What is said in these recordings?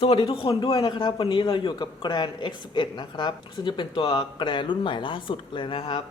สวัสดีทุกคนด้วยนะครับ วันนี้เราอยู่กับแกรน X11 นะครับ ซึ่งจะเป็นตัวแกรนรุ่นใหม่ล่าสุดเลยนะครับ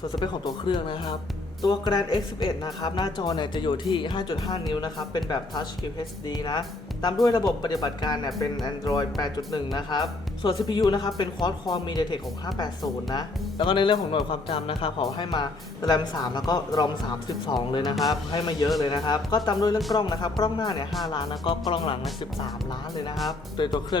ส่วนสเปคของตัวเครื่องนะครับ ตัว Grand X11 นะครับ หน้าจอเนี่ยจะอยู่ที่ 5.5 นิ้วนะครับ เป็นแบบ Touch QHD นะ ตามด้วยระบบปฏิบัติการเนี่ยเป็น Android 8.1 นะครับ ส่วน CPU นะครับ เป็น Quad Core MediaTek 6580 นะ แล้วก็ในเรื่องของหน่วยความจำนะครับเขาให้มา RAM 3 แล้วก็ ROM 32 เลยนะครับ ให้มาเยอะเลยนะครับ ก็ตามด้วยเรื่องกล้องนะครับ กล้องหน้าเนี่ย 5 ล้านแล้วก็กล้องหลังเนี่ย 13 ล้านเลยนะครับ โดยตัวเครื่อ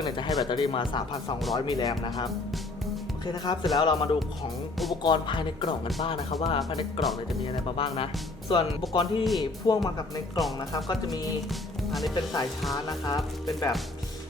งเนี่ยจะให้แบตเตอรี่มา 3,200มิลลิแอมป์นะครับ อเคนะครับเสร็จแล้วเรามาดูของอุปกรณ์ภายในกล่องกันบ้างนะครับว่าภายในกล่องเนี่ยจะมีอะไรมาบ้างนะ ส่วนอุปกรณ์ที่พ่วงมากับในกล่องนะครับ ก็จะมีอันนี้เป็นสายชาร์จนะครับ เป็นแบบ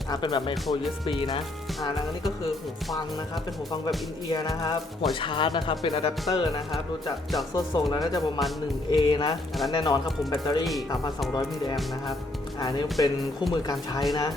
อ่าเป็นแบบไมโคร USB นะอ่าแล้วนนี้ก็คือหูฟังนะครับ เป็นหูฟังแบบอินเอียร์นะครับ หัวชาร์จนะครับ เป็นอะแดปเตอร์นะครับ ดูจากจากโซ่ทรงแล้วน่าจะประมาณ 1A นะอันนั้นแน่นอนครับผมแบตเตอรี่ 3,200มิลลิแอมป์นะครับ อ่านี่เป็นคู่มือการใช้นะ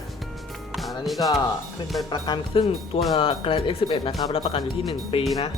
แล้วนี่ก็เป็นใบประกันซึ่งตัว Grand X11 นะครับรับประกันอยู่ที่ 1 ปีนะ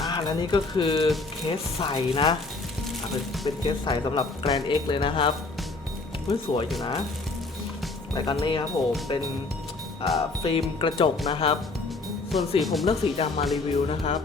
อ่าแล้วนี่ก็คือเคสใสนะเป็นเป็นเคสใสสำหรับ Grand X เลยนะครับเฮ้ยสวยอยู่นะรายการนี้ครับผมเป็นฟิล์มกระจกนะครับ ส่วนสีผมเลือกสีดำมารีวิวนะครับ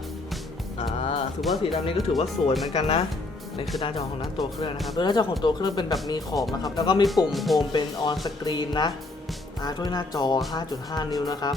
อ่าถือว่าสีดำนี้ก็ถือว่าสวยเหมือนกันนะนี่คือหน้าจอของหน้าตัวเครื่องนะครับโดยหน้าจอของตัวเครื่องเป็นแบบมีขอบนะครับ แล้วก็มีปุ่มโฮมเป็นออนสกรีนนะ อ่าด้วยหน้าจอ 5.5 นิ้วนะครับ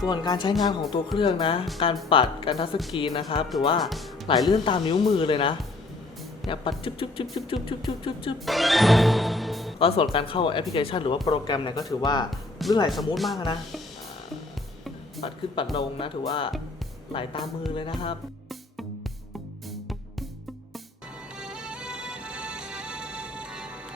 ส่วนการใช้งานของตัวเครื่องนะ การปัด การทัชสกรีนนะครับ ถือว่าไหลลื่นตามนิ้วมือเลยนะเนี่ยปัดจุ๊บจุ๊บจุ๊บจุ๊บจุ๊บจุ๊บจุ๊บจุ๊บจุ๊บก็ส่วนการเข้าแอปพลิเคชันหรือว่าโปรแกรมเนี่ยก็ถือว่าลื่นไหลสมูทมากนะ ปัดขึ้นปัดลงนะ ถือว่าไหลตามมือเลยนะครับ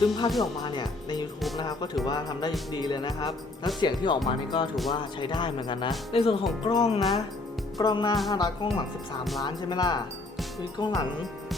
ซึ่งภาพที่ออกมาเนี่ยใน YouTube นะครับก็ถือว่าทำได้ดีเลยนะครับ แล้วเสียงที่ออกมานี่ก็ถือว่าใช้ได้เหมือนกันนะ ในส่วนของกล้องนะ กล้องหน้า5ล้านกล้องหลัง 13 ล้านใช่ไหมล่ะคือกล้องหลัง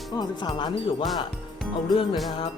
กล้องหลัง 13 ล้านนี่ถือว่าเอาเรื่องเลยนะครับ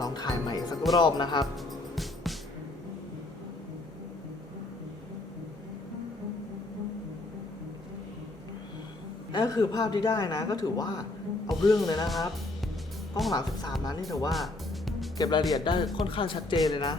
ลองถ่ายใหม่อีกสักรอบนะครับนั่นคือภาพที่ได้นะก็ถือว่าเอาเรื่องเลยนะครับ กล้องหลัง 13 ล้านนี่ถือว่า เก็บรายละเอียดได้ค่อนข้างชัดเจนเลยนะ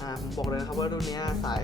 อ่าผมบอกเลยนะครับว่ารุ่นนี้สาย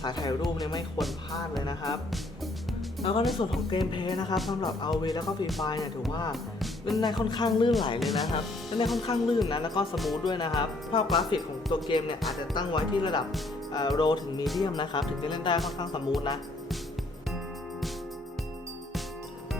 สายถ่ายรูปเนี่ยไม่ควรพลาดเลยนะครับ แล้วก็ในส่วนของเกมเพลย์นะครับสำหรับ RV แล้วก็ Free Fire เนี่ยถือว่าเล่นได้ค่อนข้างลื่นไหลเลยนะครับเล่นได้ค่อนข้างลื่นนะแล้วก็สมูทด้วยนะครับภาพกราฟิกของตัวเกมเนี่ยอาจจะตั้งไว้ที่ระดับโรถึงมีเดียมนะครับถึงจะเล่นได้ค่อนข้างสมูทนะ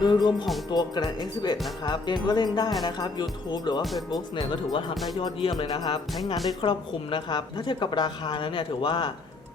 โดยรวมของตัว Grand X11 นะครับเกมก็เล่นได้นะครับ YouTube หรือว่า Facebook เนี่ยก็ถือว่าทำได้ยอดเยี่ยมเลยนะครับ ใช้งานได้ครอบคลุมนะครับ ถ้าเทียบกับราคาแล้วเนี่ยถือว่า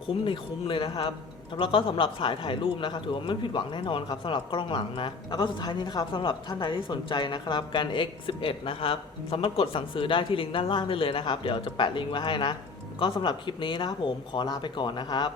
คุ้มในคุ้มเลยนะครับแล้วก็สำหรับสายถ่ายรูปนะครับถือว่าไม่ผิดหวังแน่นอนครับสำหรับกล้องหลังนะ แล้วก็สุดท้ายนี้นะครับสำหรับท่านใดที่สนใจนะครับ Grand X11 นะครับสามารถกดสั่งซื้อได้ที่ลิงก์ด้านล่างได้เลยนะครับ เดี๋ยวจะแปะลิงก์ไว้ให้นะ ก็สำหรับคลิปนี้นะครับผมขอลาไปก่อนนะครับ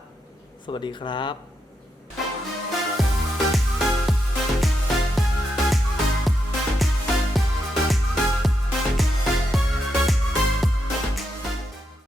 สวัสดีครับ